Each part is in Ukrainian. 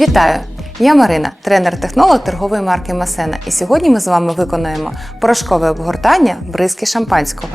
Вітаю! Я Марина, тренер-технолог торгової марки Масена. І сьогодні ми з вами виконуємо порошкове обгортання бризки шампанського.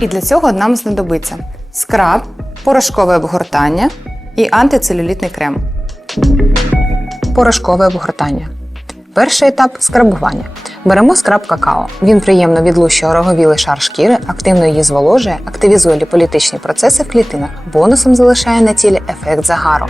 І для цього нам знадобиться скраб, порошкове обгортання і антицелюлітний крем. Порошкове обгортання. Перший етап скрабування. Беремо скраб какао. Він приємно відлущує роговілий шар шкіри, активно її зволожує, активізує ліполітичні процеси в клітинах. Бонусом залишає на тілі ефект загару.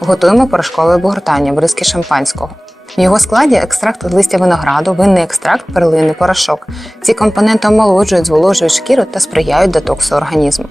Готуємо порошкове обгортання бризки шампанського. В його складі екстракт листя винограду, винний екстракт, перлинний порошок. Ці компоненти омолоджують, зволожують шкіру та сприяють детоксу організму.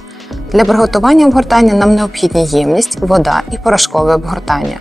Для приготування обгортання нам необхідні ємність, вода і порошкове обгортання.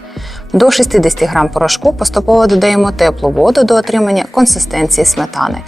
До 60 г порошку поступово додаємо теплу воду до отримання консистенції сметани.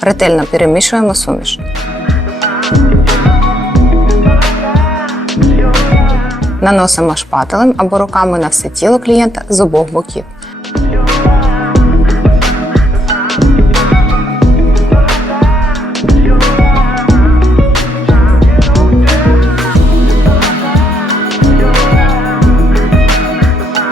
Ретельно перемішуємо суміш. Наносимо шпателем або руками на все тіло клієнта з обох боків.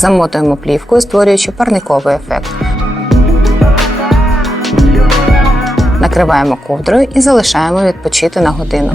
Замотуємо плівкою, створюючи парниковий ефект. Накриваємо ковдрою і залишаємо відпочити на годину.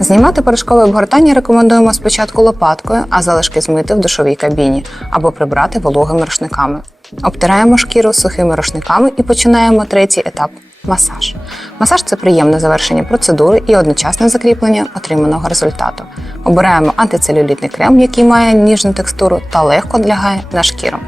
Знімати порошкове обгортання рекомендуємо спочатку лопаткою, а залишки змити в душовій кабіні або прибрати вологими рушниками. Обтираємо шкіру сухими рушниками і починаємо третій етап масаж. Масаж це приємне завершення процедури і одночасне закріплення отриманого результату. Обираємо антицелюлітний крем, який має ніжну текстуру та легко лягає на шкіру.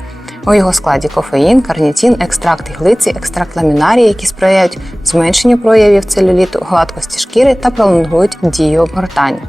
У його складі кофеїн, карнітін, екстракт іглиці, екстракт ламінарії, які сприяють зменшенню проявів целюліту, гладкості шкіри та пролонгують дію обгортання.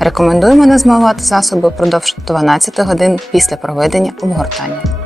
Рекомендуємо не змивати засоби впродовж 12 годин після проведення обгортання.